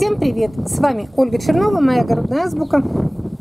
Всем привет! С вами Ольга Чернова, моя огородная азбука.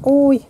Ой,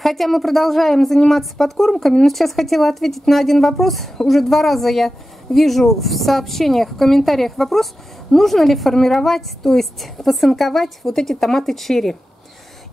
хотя мы продолжаем заниматься подкормками, но сейчас хотела ответить на один вопрос. Уже два раза я вижу в сообщениях, в комментариях вопрос, нужно ли формировать, то есть посынковать вот эти томаты черри.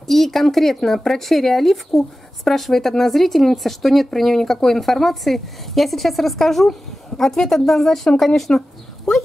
И конкретно про черри-оливку спрашивает одна зрительница, что нет про нее никакой информации. Я сейчас расскажу. Ответ однозначным, конечно, ой,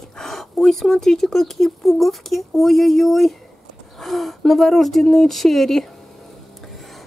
ой, смотрите, какие пуговки, ой-ой-ой, новорожденные черри.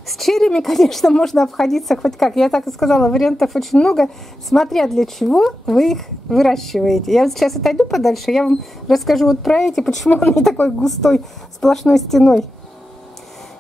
С черями, конечно, можно обходиться хоть как. Я так и сказала, вариантов очень много, смотря для чего вы их выращиваете. Я сейчас отойду подальше, я вам расскажу вот про эти, почему они такой густой, сплошной стеной.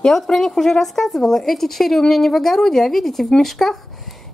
Я вот про них уже рассказывала. Эти черри у меня не в огороде, а видите, в мешках.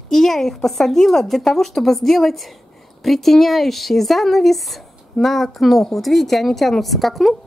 И я их посадила для того, чтобы сделать притеняющий занавес на окно. Вот видите, они тянутся к окну.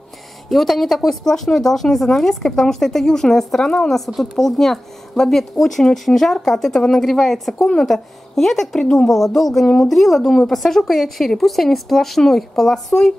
И вот они такой сплошной должны занавеской, потому что это южная сторона. У нас вот тут полдня в обед очень-очень жарко, от этого нагревается комната. Я так придумала, долго не мудрила, думаю, посажу-ка я черри. Пусть они сплошной полосой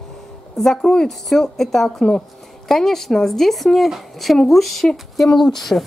закроют все это окно. Конечно, здесь мне чем гуще, тем лучше.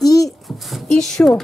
И еще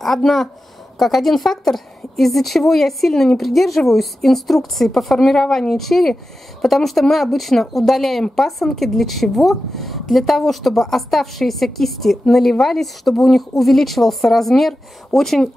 одна, как один фактор, из-за чего я сильно не придерживаюсь инструкции по формированию черри, потому что мы обычно удаляем пасынки. Для чего? Для того, чтобы оставшиеся кисти наливались, чтобы у них увеличивался размер. Очень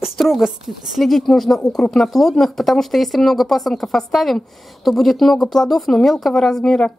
строго следить нужно у крупноплодных, потому что если много пасынков оставим, то будет много плодов, но мелкого размера.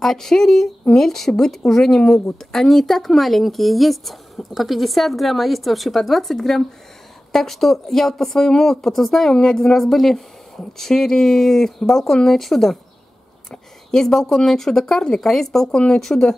А черри мельче быть уже не могут. Они и так маленькие. Есть по 50 грамм, а есть вообще по 20 грамм. Так что я вот по своему опыту знаю, у меня один раз были черри балконное чудо. Есть балконное чудо карлик, а есть балконное чудо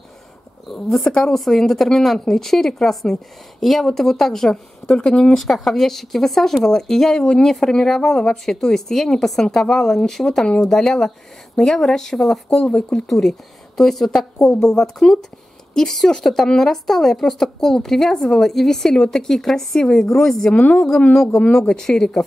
высокорослый индетерминантный черри красный. И я вот его также, только не в мешках, а в ящике высаживала. И я его не формировала вообще. То есть я не посанковала, ничего там не удаляла. Но я выращивала в коловой культуре. То есть вот так кол был воткнут, и все, что там нарастало, я просто к колу привязывала, и висели вот такие красивые грозди, много-много-много чериков.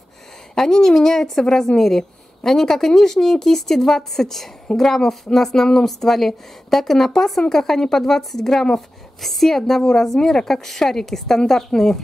Они не меняются в размере. Они как и нижние кисти 20 граммов на основном стволе, так и на пасынках они по 20 граммов. Все одного размера, как шарики стандартные.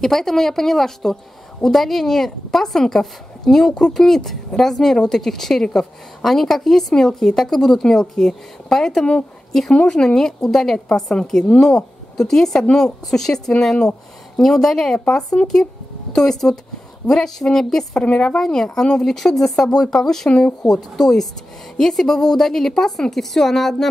И поэтому я поняла, что удаление пасынков не укрупнит размеры вот этих чериков. Они как есть мелкие, так и будут мелкие. Поэтому их можно не удалять пасынки. Но, тут есть одно существенное но. Не удаляя пасынки, то есть вот выращивание без формирования, оно влечет за собой повышенный уход. То есть, если бы вы удалили пасынки, все, она одна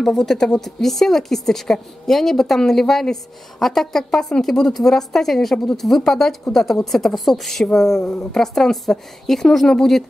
бы вот эта вот висела кисточка, и они бы там наливались. А так как пасынки будут вырастать, они же будут выпадать куда-то вот с этого с общего пространства, их нужно будет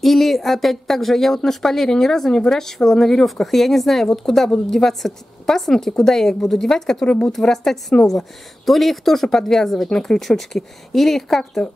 или опять так же, я вот на шпалере ни разу не выращивала на веревках, и я не знаю, вот куда будут деваться пасынки, куда я их буду девать, которые будут вырастать снова. То ли их тоже подвязывать на крючочки, или их как-то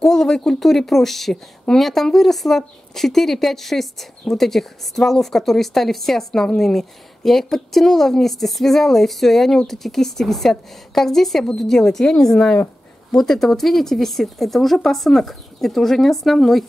коловой культуре проще. У меня там выросло 4, 5, 6 вот этих стволов, которые стали все основными. Я их подтянула вместе, связала и все, и они вот эти кисти висят. Как здесь я буду делать, я не знаю. Вот это вот, видите, висит, это уже пасынок, это уже не основной.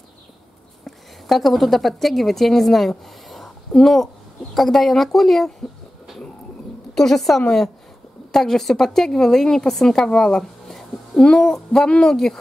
Как его туда подтягивать, я не знаю. Но когда я на коле, то же самое, также все подтягивала и не посынковала. Но во многих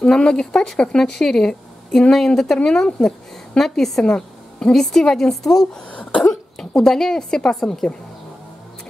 на многих пачках на черри и на индетерминантных написано ввести в один ствол, удаляя все пасынки.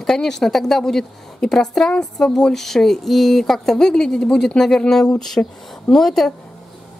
Конечно, тогда будет и пространство больше, и как-то выглядеть будет, наверное, лучше. Но это,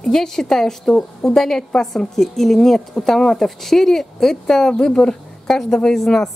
я считаю, что удалять пасынки или нет у томатов черри, это выбор каждого из нас.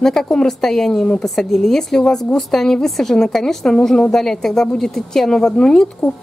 На каком расстоянии мы посадили. Если у вас густо они высажены, конечно, нужно удалять. Тогда будет идти оно в одну нитку,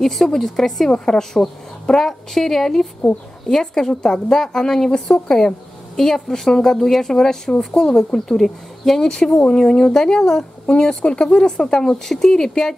и все будет красиво, хорошо. Про черри-оливку я скажу так, да, она невысокая, и я в прошлом году, я же выращиваю в коловой культуре, я ничего у нее не удаляла, у нее сколько выросло, там вот 4-5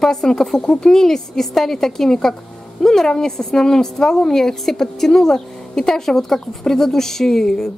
пасынков укрупнились и стали такими, как, ну, наравне с основным стволом, я их все подтянула, и также вот как в предыдущий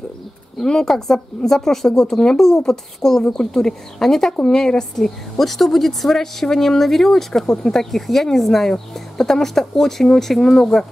ну как за, за прошлый год у меня был опыт в коловой культуре, они так у меня и росли. Вот что будет с выращиванием на веревочках, вот на таких, я не знаю, потому что очень-очень много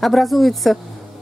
образуется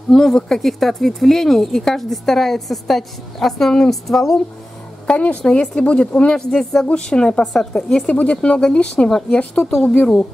новых каких-то ответвлений, и каждый старается стать основным стволом, Конечно, если будет, у меня же здесь загущенная посадка, если будет много лишнего, я что-то уберу.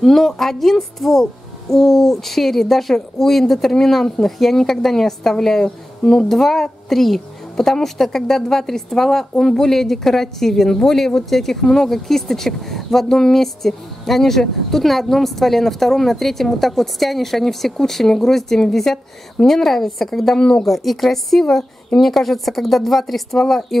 Но один ствол у черри, даже у индетерминантных, я никогда не оставляю, ну, два-три. Потому что когда два-три ствола, он более декоративен, более вот этих много кисточек в одном месте. Они же тут на одном стволе, на втором, на третьем вот так вот стянешь, они все кучами, гроздями висят. Мне нравится, когда много и красиво, и мне кажется, когда два-три ствола и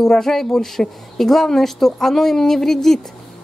урожай больше. И главное, что оно им не вредит.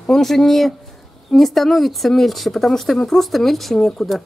Он же не, не становится мельче, потому что ему просто мельче некуда.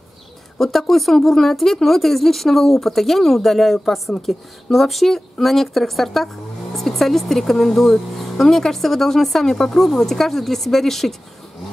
Вот такой сумбурный ответ, но это из личного опыта. Я не удаляю пасынки. Но вообще на некоторых сортах специалисты рекомендуют. Но мне кажется, вы должны сами попробовать и каждый для себя решить,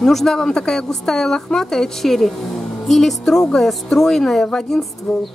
нужна вам такая густая лохматая черри или строгая, стройная в один ствол.